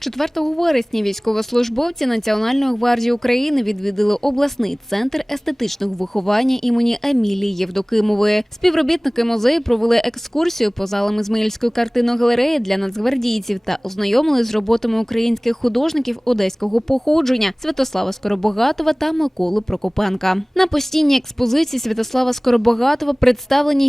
4 вересня військовослужбовці Національної гвардії України відвідали обласний центр естетичного виховання імені Емілії Євдокимової. Співробітники музею провели екскурсію по залам Ізмаїльської картино-галереї для нацгвардійців та ознайомили з роботами українських художників одеського походження Святослава Скоробогатова та Миколи Прокопенка. На постійній експозиції Святослава Скоробогатова представлені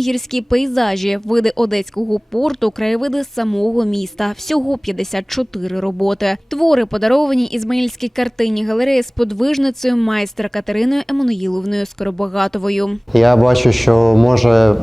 гірські пейзажі, види одеського порту, краєвиди самого міста. Всього 54 роботи. Твори подаровані Ізмаїльській картинній галереї з подвижницею майстра Катериною Еммануїловною Скоробогатовою. Я бачу, що може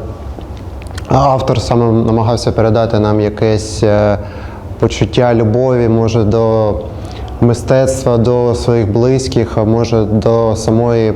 автор саме намагався передати нам якесь е, почуття любові, може до мистецтва, до своїх близьких, а може до самої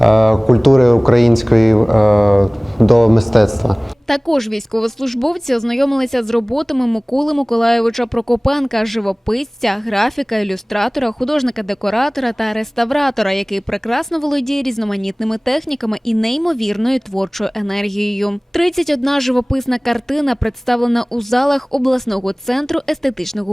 е, культури української, е, до мистецтва. Також військовослужбовці ознайомилися з роботами Миколи Миколайовича Прокопенка, живописця, графіка, ілюстратора, художника-декоратора та реставратора, який прекрасно володіє різноманітними техніками і неймовірною творчою енергією. 31 живописна картина представлена у залах обласного центру естетичного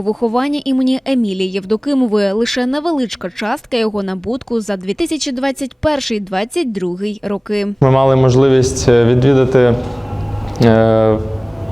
виховання імені Емілії Євдокимової. Лише невеличка частка його набутку за 2021-2022 роки. Ми мали можливість е, відвідати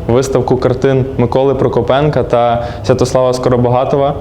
виставку картин Миколи Прокопенка та Святослава Скоробогатова.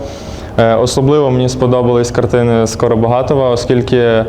Е, Особливо мені сподобались картини Скоробогатова, оскільки е,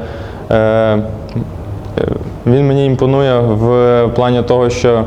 е, він мені імпонує в плані того, що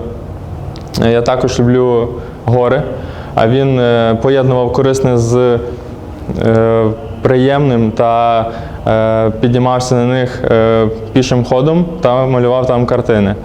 я також люблю гори, а він е, поєднував корисне з е, приємним та е, піднімався на них е, пішим ходом та малював там картини.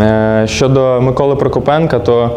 Е, Щодо Миколи Прокопенка, то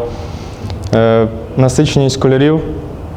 е, насиченість кольорів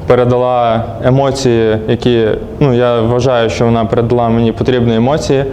передала емоції, які ну, я вважаю, що вона передала мені потрібні емоції.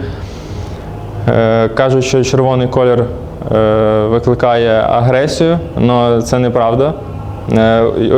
Е, Кажуть, що червоний колір викликає агресію, але це неправда.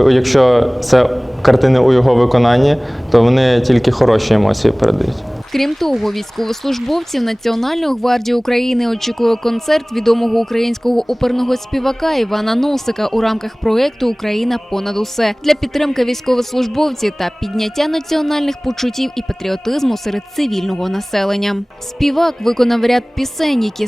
Якщо це картини у його виконанні, то вони тільки хороші емоції передають. Крім того, військовослужбовців Національної гвардії України очікує концерт відомого українського оперного співака Івана Носика у рамках проекту Україна понад усе для підтримки військовослужбовців та підняття національних почуттів і патріотизму серед цивільного населення. Співак виконав ряд пісень, які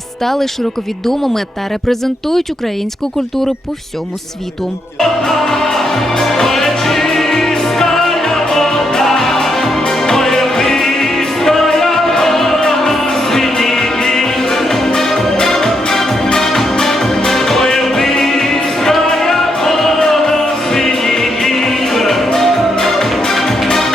стали широковідомими та репрезентують українську культуру по всьому світу.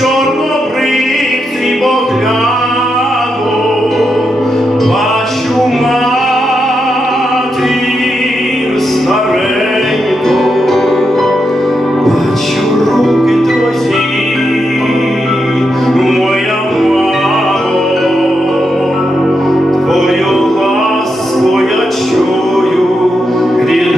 Чорнобривці погляну,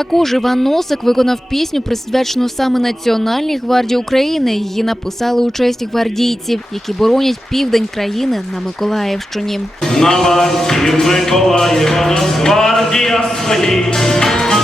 Також Іван Носик виконав пісню, присвячену саме Національній гвардії України. Її написали у честь гвардійців, які боронять південь країни на Миколаївщині. На варті Миколаєва Нацгвардія стоїть,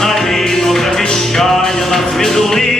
на війну захищає нас від лиха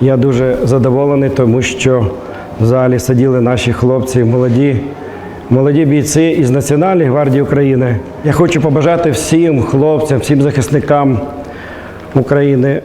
Я дуже задоволений, тому що в залі сиділи наші хлопці молоді, молоді бійці із Національної гвардії України. Я хочу побажати всім хлопцям, всім захисникам України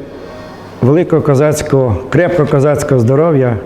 великого козацького, крепкого козацького здоров'я,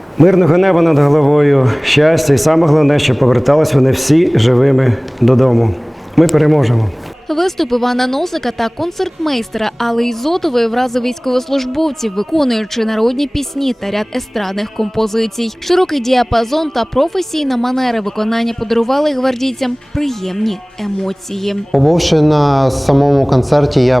мирного неба над головою, щастя і саме головне, щоб повертались вони всі живими додому. Ми переможемо. Виступ Івана Носика та концертмейстера Алли Ізотової вразив військовослужбовців, виконуючи народні пісні та ряд естрадних композицій. Широкий діапазон та професійна манера виконання подарували гвардійцям приємні емоції. Побувши на самому концерті, я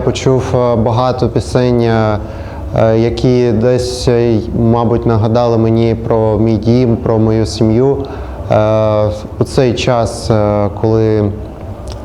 почув е, багато пісень, е, е, які десь, мабуть, нагадали мені про мій дім, про мою сім'ю. У цей час, коли,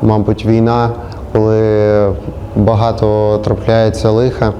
мабуть, війна, коли багато трапляється лиха,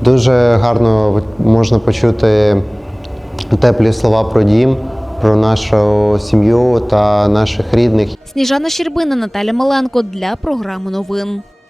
дуже гарно можна почути теплі слова про дім, про нашу сім'ю та наших рідних. Сніжана Щербина, Наталя Маленко для програми новин.